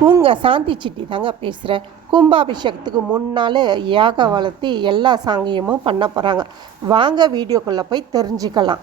உங்கள் சாந்தி சிட்டி தாங்க பேசுகிறேன் கும்பாபிஷேகத்துக்கு முன்னால் யாக வளர்த்தி எல்லா சாங்கியமும் பண்ண போகிறாங்க வாங்க வீடியோக்குள்ளே போய் தெரிஞ்சுக்கலாம்.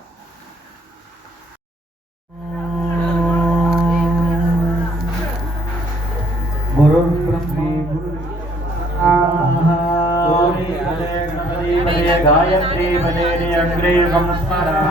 காயத்ரி பதேரி அக்ரே நமஸ்காரம்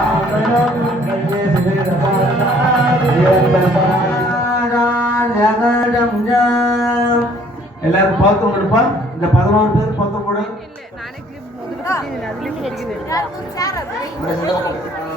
எல்லாரும் பார்த்து கொடுப்பா இந்த பதினோரு பேர் பார்த்து கொடு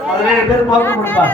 பதினேழு பேர் பார்த்து கொடுப்பா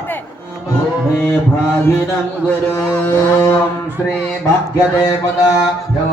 भूमे भागिनं गुरुं श्रीभाग्यदेवताभ्यो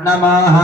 नमः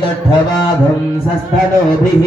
हेमाक्षभिर्दत्राः सस्तनोभिः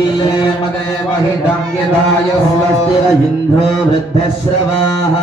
मदेवहितं यदायुः स्वस्तिर इन्द्रो वृद्धश्रवाः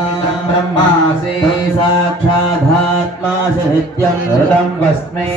ब्रह्मासि साक्षाधात्मा नित्यं हृदं वस्मै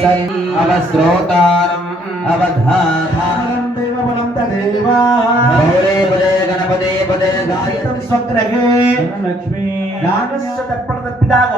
अवस्रोतारम् अवधाधारम् देवबलं तदेवा गौरे पदे गणपते पदे गायत्रं ಸ್ವಗ್ರಹೇ ಲಕ್ಷ್ಮೀ ಜ್ಞಾನಸ್ಯ ತರ್ಪಣದಪ್ಪಿದಾಗ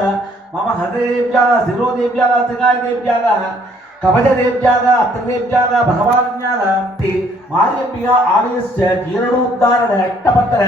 ಮಮ ಹೃದಯದೇವ್ಯಾಗ ಶಿರೋದೇವ್ಯಾಗ कवचदेव्याः अस्त्रदेव्याः भगवान्याः ते मार्यम्बिका आलयस्य जीर्णोद्धारण अट्टपत्र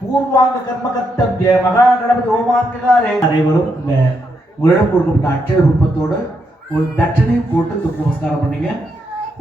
பூர்வாங்க கர்ம கர்த்தவிய மகா கணபதி ஹோமார்த்தகாரே அனைவரும் இந்த உங்களிடம் கொடுக்கப்பட்ட அட்சய ரூபத்தோடு ஒரு தட்சணையும் போட்டு துக்கு நமஸ்காரம் பண்ணீங்க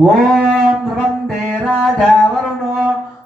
ஓம் பிரபந்தே ராஜா வருணோ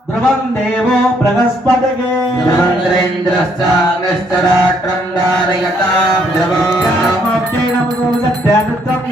பிரபம் தேவோ பிரகஸ்பதகே பிரபந்தேந்திரஸ்தாங்கஸ்தராட்டம் தாரயதாம் பிரபம் சத்யாமிருத்தம்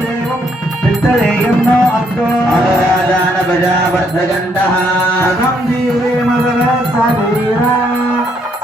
అర్ధగంటః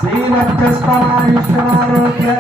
శ్రీవక్షస్థానాశ్వరారోగ్య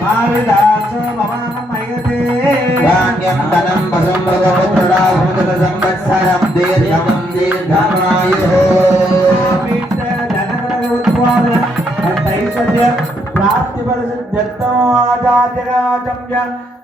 కాళిదాస భవానమయతే ధాన్యం ధనం వసంపదపుత్రలాభముద సంవత్సరం దీర్ఘమం దీర్ఘమాయు.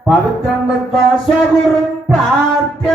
పవిత్రం స్వగురుం ప్రార్థ్య.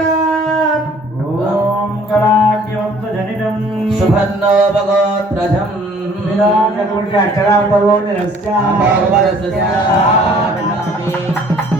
मंगलान्यवन्तजनिनम् शुभन्नो भगोत्रजम्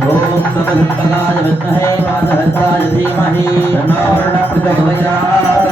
ओम नमस्तकाय विद्महे वासहस्राय धीमहि तन्नोर्ण प्रचोदयात्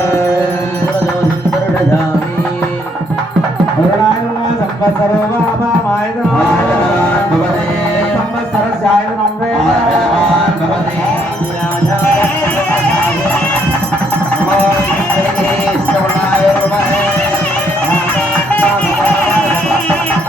सर्वदोषं तरुणजामि भरणायुर्मा संवत्सरो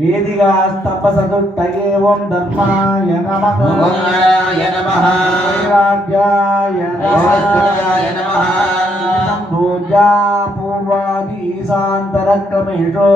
వేదికాస్తపసదుట్టయేవం ధర్మాయ నమః. భగవాయ నమః. వైరాగ్యాయ నమః. నమః. సంభూజా పూర్వాది శాంతరక్రమేషో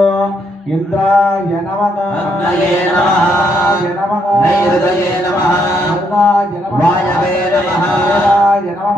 ఇంద్రాయ నమః. అన్నయే నమః. నమః. నైరుదయే నమః. వాయ నమః. వాయవే నమః.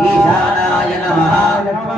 ఈశానాయ నమః. నమః.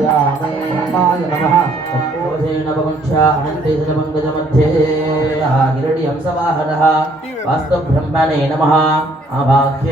ध्यायामाय नमः। तत्पोधेनवकुण्ठ्या अनन्तेजपङ्कजमध्ये हिरण्यंसवाहनः वास्तुब्रह्मणे नमः। आवाह्य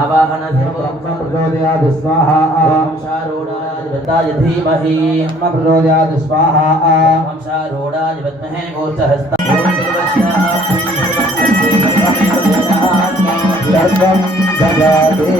आवाहनधिर्वप्रचोदयादि स्वाहा। वंशारूढाधिपताय धीमहि। अम्म प्रचोदयादि स्वाहा। वंशारूढाय विद्महे गोचहस्ता सर्वं ददाति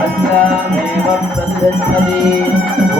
अस्यामेव प्रतिष्ठति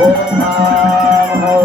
ॐ नमो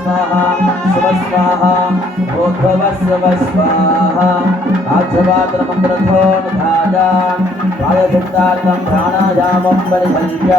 स्वाहा शुभस्वाहा भोद्भवस्व स्वाहा आचवात्रमन्त्रथो धाजा प्रायसिद्धार्थं प्राणायामं परिकल्प्य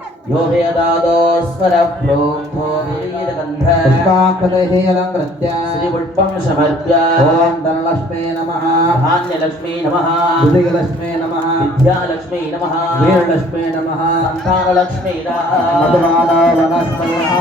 यो वेदादो स्वरप्रोक्तो वीरगन्ध पुष्पाङ्कदैहेलङ्कृत्य श्रीपुष्पं समर्प्य ॐ धनलक्ष्मे नमः। धान्यलक्ष्मी नमः। दुर्गलक्ष्मे नमः। विद्यालक्ष्मी नमः। वीरलक्ष्मे नमः। सन्तानलक्ष्मी नमः। मधुमानो वनस्पतयः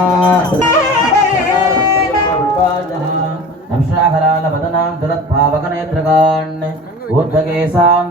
नंशाहरालवदनां दुरत्भावकनेत्रकान्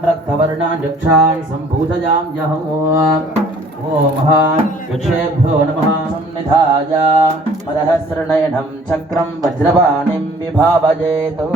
रक्तवर्णान् यक्षान् सम्भूतयां जहम् ॐ यक्षेभ्यो नमः संनिधाय मदहस्रनयनं चक्रं वज्रपाणिं विभावजेतो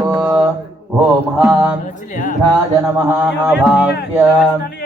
ॐ इन्द्राय नमः भाव्य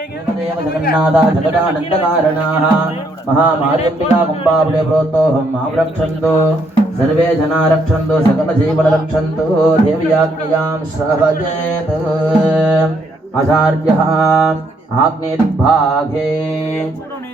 देवदेव जगन्नाथ जगदानन्दकारणाः महामार्यम्बिका कुम्भापुरे प्रोक्तोऽहं मां रक्षन्तु सर्वे जना रक्षन्तु सकलजीवन रक्षन्तु देव्याज्ञयां श्रवजेत् आचार्यः आग्नेदिग्भागे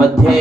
मध्ये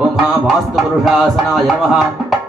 उमा वास्तुपुरुषासनाय नमः।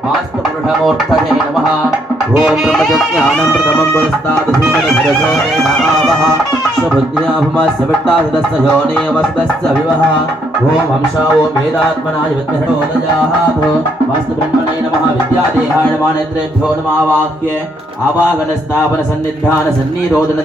वास्तुपुरुषमूर्तये नमः। ॐ ब्रह्मज्ञानं प्रथमं पुरस्तात् स्वभुज्ञाभमस्य विट्टाहितस्य योनेवस्तस्य विवः ॐ हंसा ॐ वेदात्मनाय विद्महोदयाः वास्तुब्रह्मणे नमः विद्यादेहाय नमः नेत्रेभ्यो नमः वाक्ये आवाहनस्थापनसन्निधान सन्निरोधन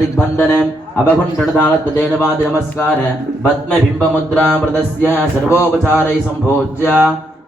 नमस्कार पद्मबिम्बमुद्रामृतस्य सर्वोपचारैः सम्भोज्य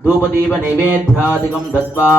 धूपदीप नैवेद्यादिकं दत्त्वा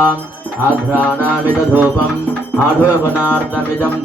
आघ्राणामिदधूपम् आढोपनार्थमिदं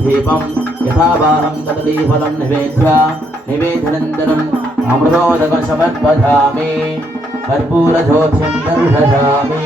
यथा वाहं तदीफलं निवेद्य, निवेदनन्तरम् अमृतोदकसमर्पयामि कर्पूरजोक्षं दर्शयामि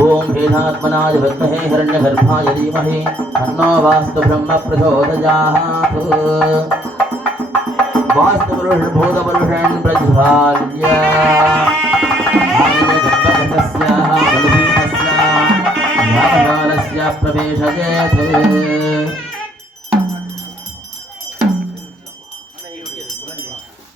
ॐ हेनात्मनाय विद्महे हिरण्यगर्भाय धीमहि, तन्नो वास्तु ब्रह्म प्रचोदयात् वास्तुपुरुषभूतपुरुषन् प्रज्वाल्य। यागकालस्य प्रवेशयेत्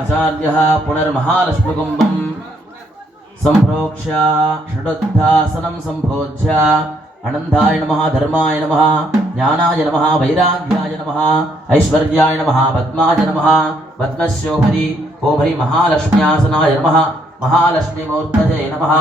आचार्यः पुनर्महालक्ष्मीकुम्भं सम्प्रोक्ष्य षडुद्धासनं सम्भोज्य अनन्ताय नमः धर्माय नमः ज्ञानाय नमः, वैराग्याय नमः, ऐश्वर्याय नमः, पद्माय नमः, पद्मस्योपरि ओमरि महालक्ष्म्यासनाय नमः, महालक्ष्मीमूर्तये नमः,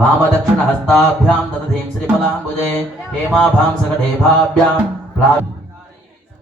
वामदक्षिणहस्ताभ्यां ददधीं श्रीफलाम्बुजे हेमाभां सकटेभाभ्यां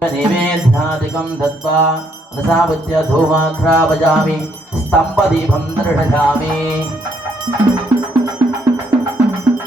नैवेद्यादिकं दत्त्वा रसावत्य धूमाघ्रावजामि स्तम्भदीपं दर्शयामि।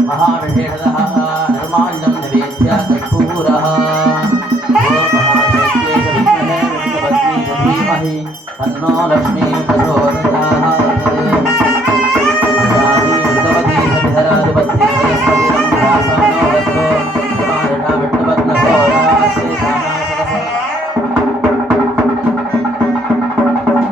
महाविशेषतः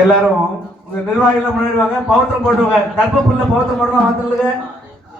எல்லாரும் இந்த நிர்வாகிகள் முன்னாடி வாங்க. பவுத்திரம் போட்டுவாங்க தர்மபுரியில் பவுத்திரம் போடுறோம் பார்த்துருங்க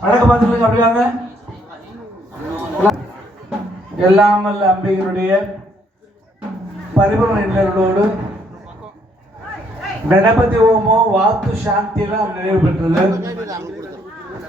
வடக்கு பார்த்துருங்க அப்படி வாங்க. எல்லாம் வல்ல அம்பிகையினுடைய பரிபூர்ண கணபதி ஹோமம் வாத்து சாந்தியெல்லாம் நிறைவு பெற்றது.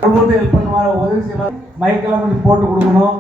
ஹெல்ப் பண்ணுவாங்க உதவி செய்வாங்க மைக்கெல்லாம் கொஞ்சம் போட்டு கொடுக்கணும்.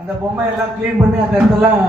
அந்த பொம்மை எல்லாம் க்ளீன் பண்ணி அந்த இடத்தெல்லாம்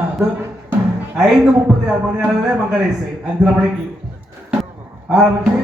ஐந்து முப்பத்தி ஆறு மணி அளவில் மங்கள இசை அஞ்சரை மணிக்கு. ஆரம்பிச்சு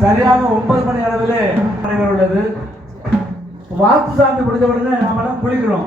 சரியாக ஒன்பது மணி அளவில் நடைபெற உள்ளது வாஸ்து சாந்தி முடிஞ்ச உடனே நாமெல்லாம் குளிக்கிறோம்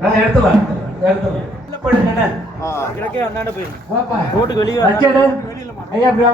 ஆ, எடுத்துடலாம் எடுத்துடலாம் இல்லை போயிடுங்க வாப்பா. வச்சேடு. ஐயா இப்படி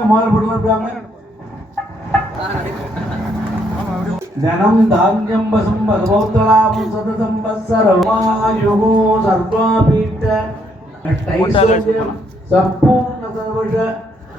ఆత్మనమష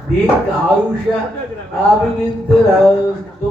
దీర్ఘాయుష అభివృద్ధిరస్తు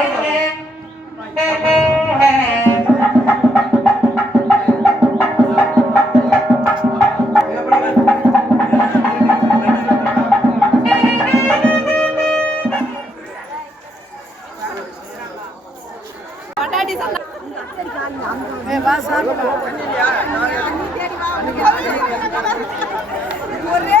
ஒரே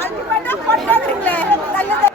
அல்டிமேட்டா பண்ணாதீங்களே நல்லது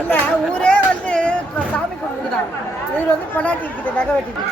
இல்ல ஊரே வந்து இப்ப சாமி கும்பிடுதான் இவர் வந்து பொண்டாட்டி கிட்ட நகை வெட்டிட்டு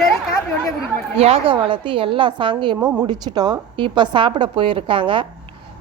சரி காப்பி ஒன்றே குடிக்க மாட்டேன். யாகம் வளர்த்து எல்லா சாங்கியமும் முடிச்சிட்டோம். இப்போ சாப்பிட போயிருக்காங்க.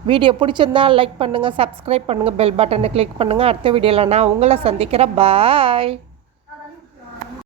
வீடியோ பிடிச்சிருந்தா லைக் பண்ணுங்கள் சப்ஸ்கிரைப் பண்ணுங்கள் பெல் பட்டனை கிளிக் பண்ணுங்கள் அடுத்த வீடியோவில் நான் உங்களை சந்திக்கிறேன். பாய்